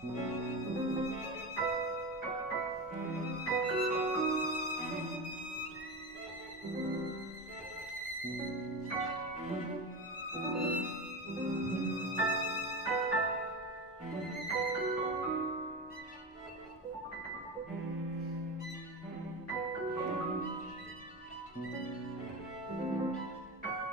Música